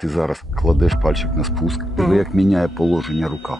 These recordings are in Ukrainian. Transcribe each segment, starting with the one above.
Ти зараз кладеш пальчик на спуск, диви, як міняє положення рука.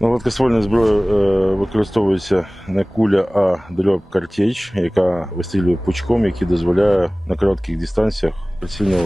Ну, гладкоствольна зброя е, використовується не куля, а дроб картеч, яка вистрілює пучком, який дозволяє на коротких дистанціях прицільно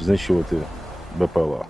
знищувати БПЛА.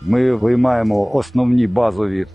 Ми виймаємо основні базові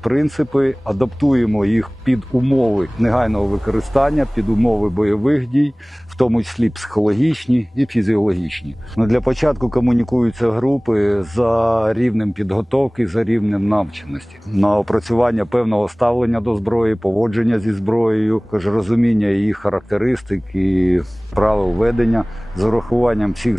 принципи, адаптуємо їх під умови негайного використання, під умови бойових дій, в тому числі психологічні і фізіологічні. Ну, для початку комунікуються групи за рівнем підготовки, за рівнем навченості на опрацювання певного ставлення до зброї, поводження зі зброєю, розуміння її характеристик і правил ведення з урахуванням всіх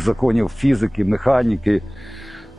законів фізики, механіки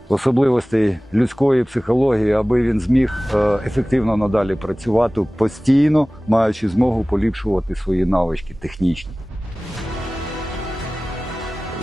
особливостей людської психології, аби він зміг е, ефективно надалі працювати постійно, маючи змогу поліпшувати свої навички технічні.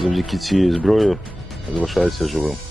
Завдяки цій зброї залишається живим.